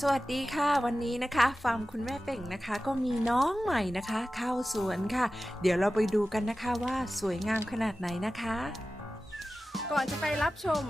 สวัสดีค่ะวันนี้นะคะฟาร์มคุณแม่เป่งนะคะ ก็มีน้องใหม่นะคะ เข้าสวนค่ะ เดี๋ยวเราไปดูกันนะคะว่าสวยงามขนาดไหนนะคะ ก่อนจะไปรับชม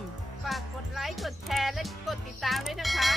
ฝากกดไลค์กดแชร์และกดติดตามด้วยนะคะ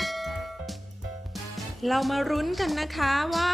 เรามารุ้นกันนะคะว่า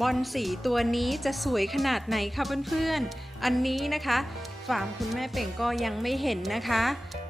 บอลสีตัวนี้จะสวยขนาดไหนคะเพื่อนๆอันนี้นะคะ ฟาร์มคุณแม่เป่งก็ยังไม่เห็นนะคะ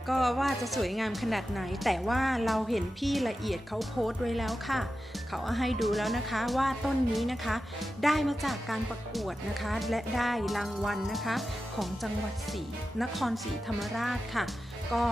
ก็ว่าจะสวยงามขนาดไหน แต่ว่าเราเห็นพี่ละเอียดเขาโพสต์ไว้แล้วค่ะ เขาเอาให้ดูแล้วนะคะว่าต้นนี้นะคะ ได้มาจากการประกวดนะคะ และได้รางวัลนะคะ ของจังหวัดศรีนครศรีธรรมราชค่ะ ก็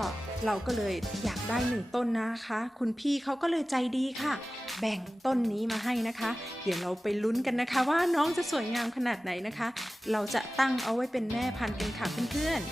เราก็เลยอยากได้หนึ่งต้นนะคะ คุณพี่เขาก็เลยใจดีค่ะ แบ่งต้นนี้มาให้นะคะ เดี๋ยวเราไปลุ้นกันนะคะ ว่าน้องจะสวยงามขนาดไหนนะคะ เราจะตั้งเอาไว้เป็นแม่พันธุ์กันค่ะเพื่อนๆ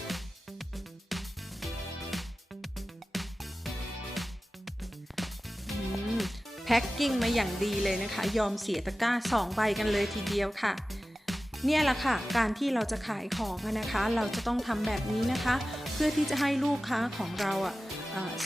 แพ็คกิ้งมาอย่างดีเลยนะคะ ยอมเสียตะกร้าสองใบกันเลยทีเดียวค่ะเนี่ยแหละค่ะ การที่เราจะขายของนะคะ เราจะต้องทำแบบนี้นะคะ พื่อที่จะให้ลูกค้าของเราอะ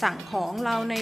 สั่งของเราใน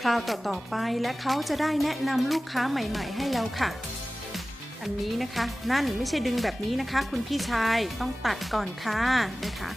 คราวต่อๆไป และเขาจะได้แนะนำลูกค้าใหม่ๆ ให้เราค่ะ อันนี้นะคะ นั่นไม่ใช่ดึงแบบนี้นะคะ คุณพี่ชายต้องตัดก่อนค่ะนะคะ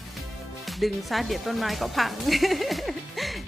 ดึงซะเดี๋ยวต้นไม้ก็พัง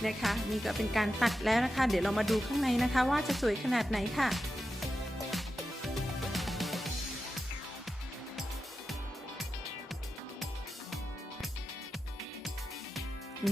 นะคะ นี่ก็เป็นการตัดแล้วนะคะ เดี๋ยวเรามาดูข้างในนะคะ ว่าจะสวยขนาดไหนค่ะ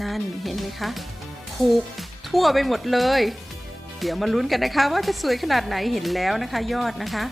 นั่นเห็นไหมคะผูกทั่วไปหมดเลย เดี๋ยวมาลุ้นกันนะคะ ว่าจะสวยขนาดไหนเห็นแล้วนะคะ ยอดนะคะ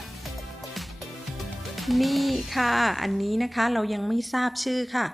นี่ค่ะ อันนี้นะคะเรายังไม่ทราบชื่อค่ะ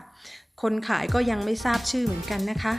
คนขายก็ยังไม่ทราบชื่อเหมือนกันนะคะ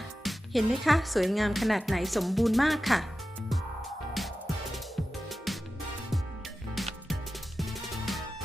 เห็นไหมคะ สวยงามขนาดไหนสมบูรณ์มากค่ะ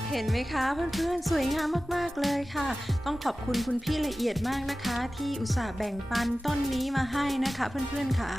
เห็นไหมคะเพื่อนๆ สวยงามมากๆเลยค่ะ ต้องขอบคุณคุณพี่ละเอียดมากนะคะ ที่อุตส่าห์แบ่งปันต้นนี้มาให้นะคะ เพื่อนๆค่ะ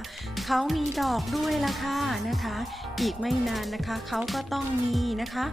เขามีดอกด้วยละค่ะนะคะ อีกไม่นานนะคะเขาก็ต้องมีนะคะ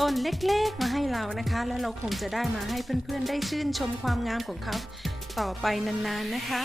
ต้นเล็กๆมาให้เรานะคะ แล้วเราคงจะได้มาให้เพื่อนๆ ได้ชื่นชมความงามของเขาต่อไปนานๆนะคะ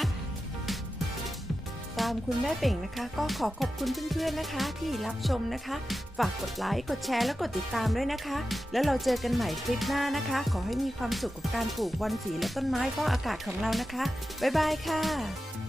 ฟาร์มคุณแม่เป่งนะคะ ก็ขอขอบคุณเพื่อนๆนะคะ ที่รับชมนะคะ ฝากกดไลค์กดแชร์และกดติดตามด้วยนะคะ แล้วเราเจอกันใหม่คลิปหน้านะคะ ขอให้มีความสุขกับการปลูกบอนสีและต้นไม้ฟอกอากาศของเรานะคะบ๊ายบายค่ะ